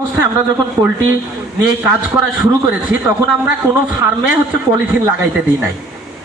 অবস্থায় আমরা যখন পোলট্রি নিয়ে কাজ করা শুরু করেছি, তখন আমরা কোনো ফার্মে হচ্ছে পলিথিন লাগাইতে দিই নাই।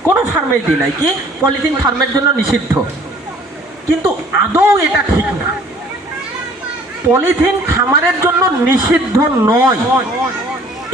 কোনো ফার্মেই দিই নাই কি? পলিথিন ফার্মের জন্য নিষিদ্ধ। কিন্তু আদৌ এটা ঠিক না। পলিথিন খামারের জন্য নিষিদ্ধ নয়।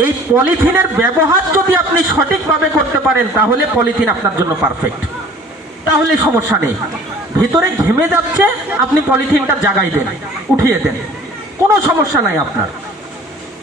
এই পলিথিনের ব্যবহার যদি আপনি সঠিকভাবে করতে পারেন, তাহলে পলিথিন আপনার জন্য পারফেক্ট তাহলে সমস্যা নেই। ভিতরে ঘেমে যাচ্ছে, আপনি পলিথিনটা জাগাই দেন, উঠিয়ে দেন। কোনো সমস্যা নাই আপনার।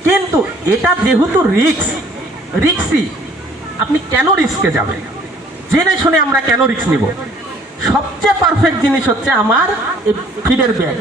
কিন্তু এটা যেহেতু রিক্স রিক্সই আপনি কেন রিস্কে যাবেন? জেনে শুনে আমরা কেন রিস্ক নিব? সবচেয়ে পারফেক্ট জিনিস হচ্ছে আমার এই ফিডের ব্যাগ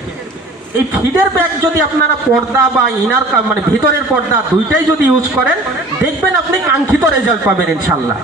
এই ফিডের ব্যাগ যদি আপনারা পর্দা বা ইনার মানে ভিতরের পর্দা দুইটাই যদি ইউজ করেন, দেখবেন আপনি কাঙ্ক্ষিত রেজাল্ট পাবেন ইনশাল্লাহ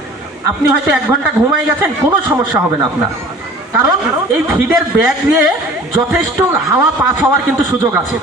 আপনি হয়তো এক ঘণ্টা ঘুমাই গেছেন, কোনো সমস্যা হবে না আপনার। কারণ এই ফিডের ব্যাগ দিয়ে যথেষ্ট হাওয়া পাস হওয়ার কিন্তু সুযোগ আছে।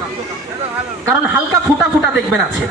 কারণ হালকা ফুটা ফুটা দেখবেন আছে।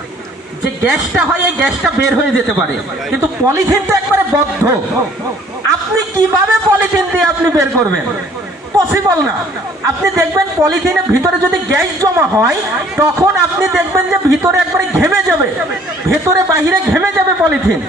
যে গ্যাসটা হয়, এই গ্যাসটা বের হয়ে যেতে পারে। কিন্তু পলিথিন তো একবারে বদ্ধ। আপনি কীভাবে পলিথিন দিয়ে আপনি বের করবেন? পসিবল না। আপনি দেখবেন পলিথিনের ভিতরে যদি গ্যাস জমা হয়, তখন আপনি দেখবেন যে ভিতরে একবারে ঘেমে যাবে। ভেতরে বাহিরে ঘেমে যাবে পলিথিন।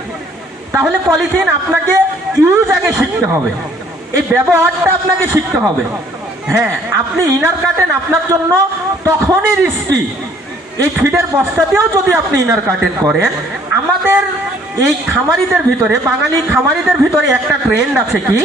তাহলে পলিথিন আপনাকে ইউজ আগে শিখতে হবে। এই ব্যবহারটা আপনাকে শিখতে হবে। হ্যাঁ আপনি ইনার কাটেন আপনার জন্য তখনই রিস্কি এই ফিডের বস্তাতেও যদি আপনি ইনার কাটেন করেন, আমাদের এই খামারিদের ভিতরে, বাঙালি খামারিদের ভিতরে একটা ট্রেন্ড আছে কি?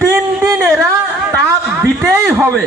তিন দিন এরা তাপ দিতেই হবে।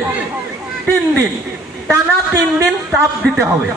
তিন দিন। টানা তিন দিন তাপ দিতে হবে।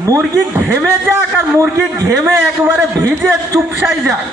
মুরগি ঘেমে যাক আর মুরগি ঘেমে একবারে ভিজে চুপসাই যাক।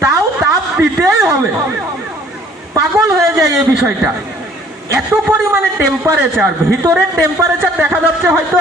তাও তাপ দিতেই হবে। পাগল হয়ে যায় এই বিষয়টা। এত পরিমাণে টেম্পারেচার ভিতরের টেম্পারেচার দেখা যাচ্ছে হয়তো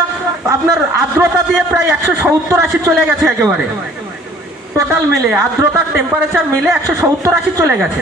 আপনার আর্দ্রতা দিয়ে প্রায় একশো সত্তর আশি চলে গেছে একেবারে। টোটাল মিলে, আর্দ্রতার টেম্পারেচার মিলে একশো সত্তর আশি চলে গেছে।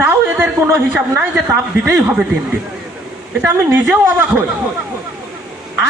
তাও এদের কোনো হিসাব নাই যে তাপ দিতেই হবে তিন দিন। এটা আমি নিজেও অবাক হই।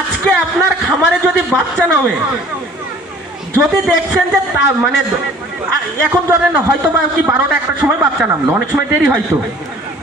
আজকে আপনার খামারে যদি বাচ্চা নামে যদি দেখছেন যে তা মানে এখন ধরেন হয়তো বা কি বারোটা একটার সময় বাচ্চা নামলো, অনেক সময় দেরি হয়তো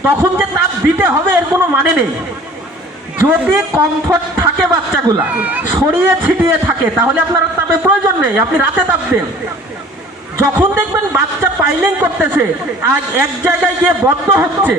তখন যে তাপ দিতে হবে, এর কোনো মানে নেই। যদি কমফোর্ট থাকে বাচ্চাগুলা, সরিয়ে ছিটিয়ে থাকে, তাহলে আপনার তাপের প্রয়োজন নেই, আপনি রাতে তাপ দেন। যখন দেখবেন বাচ্চা পাইলিং করতেছে, আর এক জায়গায় গিয়ে বদ্ধ হচ্ছে,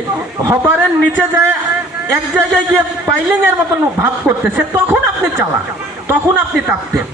হবারের নিচে যায়, এক জায়গায় গিয়ে পাইলিং এর মতন ভাব করতেছে, তখন আপনি চালান, তখন আপনি তাপ দেন।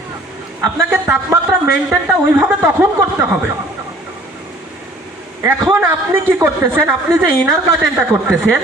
আপনাকে তাপমাত্রা মেনটেনটা ওইভাবে তখন করতে হবে। এখন আপনি কি করতেছেন? আপনি যে ইনার কার্টেনটা করতেছেন,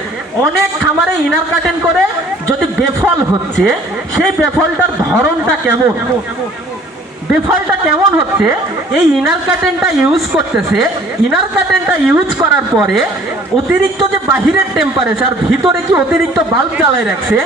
অনেক খামারে ইনার কার্টেন করে যদি বেফল হচ্ছে, সেই বেফলটার ধরনটা কেমন? বেফলটা কেমন হচ্ছে? এই ইনার কার্টেনটা ইউজ করতেছে ইনার কার্টেনটা ইউজ করার পরে অতিরিক্ত যে বাহিরের টেম্পারেচার ভিতরে কি অতিরিক্ত বাল্ব জ্বালাই রাখছে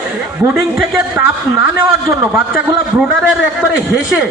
বুডিং থেকে তাপ না নেওয়ার জন্য বাচ্চাগুলো ব্রুডারের একবারে হেসে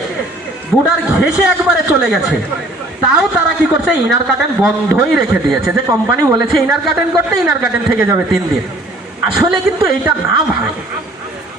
বুডার ঘেসে একবারে চলে গেছে। তাও তারা কি করছে? ইনার কার্টেন বন্ধই রেখে দিয়েছে। যে কোম্পানি বলেছে ইনার কার্টেন করতে ইনার কার্টেন থেকে যাবে তিন দিন। আসলে কিন্তু এটা না ভাই।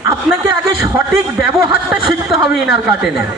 আপনাকে আগে সঠিক ব্যবহারটা শিখতে হবে ইনার কার্টেনের।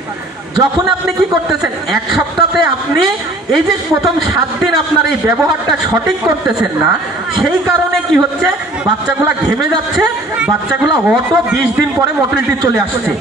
যখন আপনি কি করতেছেন, এক সপ্তাহে আপনি এই যে প্রথম সাত দিন আপনার এই ব্যবহারটা সঠিক করতেছেন না, সেই কারণে কি হচ্ছে, বাচ্চাগুলা ঘেমে যাচ্ছে, বাচ্চাগুলা অত বিশ দিন পরে মোটিলিটি চলে আসছে।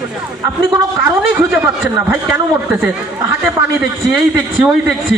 আপনি কোনো কারণেই খুঁজে পাচ্ছেন না, ভাই, কেন মরতেছে? হাটে পানি দেখছি, এই দেখছি, ওই দেখছি।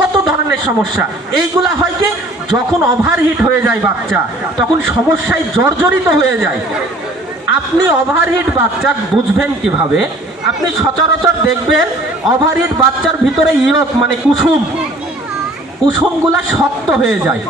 কত ধরনের সমস্যা। এইগুলা হয় কি, যখন ওভারহিট হয়ে যায় বাচ্চা, তখন সমস্যায় জর্জরিত হয়ে যায়। আপনি ওভারহিট বাচ্চা বুঝবেন কীভাবে? আপনি সচরাচর দেখবেন ওভারহিট বাচ্চার ভিতরে ইয়ক মানে কুসুম। কুসুমগুলা শক্ত হয়ে যায়।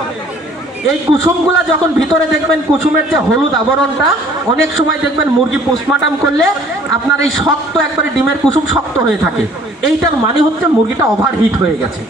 এই কুসুমগুলা যখন ভিতরে দেখবেন, কুসুমের যে হলুদ আবরণটা, অনেক সময় দেখবেন মুরগি পোস্টমার্টাম করলে আপনার এই শক্ত একবারে ডিমের কুসুম শক্ত হয়ে থাকে। এইটার মানে হচ্ছে মুরগিটা ওভারহিট হয়ে গেছে।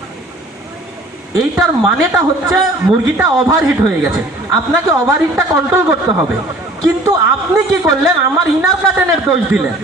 এইটার মানেটা হচ্ছে মুরগিটা ওভারহিট হয়ে গেছে। আপনাকে ওভারহিটটা কন্ট্রোল করতে হবে। কিন্তু আপনি কি করলেন? আমার ইনার কার্টেনের দোষ দিলেন।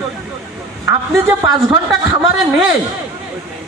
আপনি যে পাঁচ ঘণ্টা খামারে নেই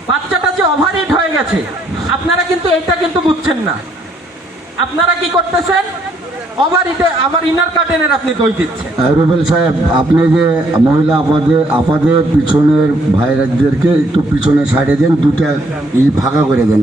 বাচ্চাটা যে ওভারহিট হয়ে গেছে আপনারা কিন্তু এটা কিন্তু বুঝছেন না। আপনারা কি করতেছেন? আমার ইনার কার্টেনের আপনি দিচ্ছেন। রুবেল সাহেব আপনি যে মহিলা আপাদের আপাদের পিছনের ভাইরাদেরকে একটু পিছনে সাইডে দেন দুটা ই ভাগা করে দেন।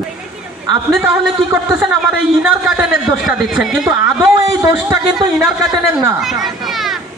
আপনি তাহলে কি করতেছেন? আমার এই ইনার কার্টেনের দোষটা দিচ্ছেন কিন্তু আদৌ এই দোষটা কিন্তু ইনার কার্টেনের না।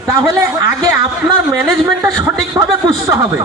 তাহলে আগে আপনার ম্যানেজমেন্টটা সঠিকভাবে বুঝতে হবে।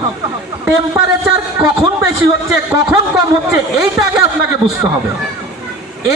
টেম্পারেচার কখন বেশি হচ্ছে, কখন কম হচ্ছে, এইটা আগে আপনাকে বুঝতে হবে।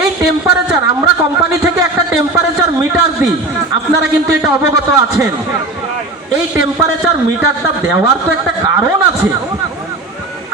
এই টেম্পারেচার আমরা কোম্পানি থেকে একটা টেম্পারেচার মিটার দিই। আপনারা কিন্তু এটা অবগত আছেন। এই টেম্পারেচার মিটারটা দেওয়ার তো একটা কারণ আছে।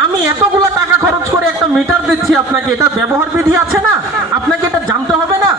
আমি এতগুলো টাকা খরচ করে একটা মিটার দিচ্ছি আপনাকে, এটা ব্যবহার বিধি আছে না? আপনাকে এটা জানতে হবে না?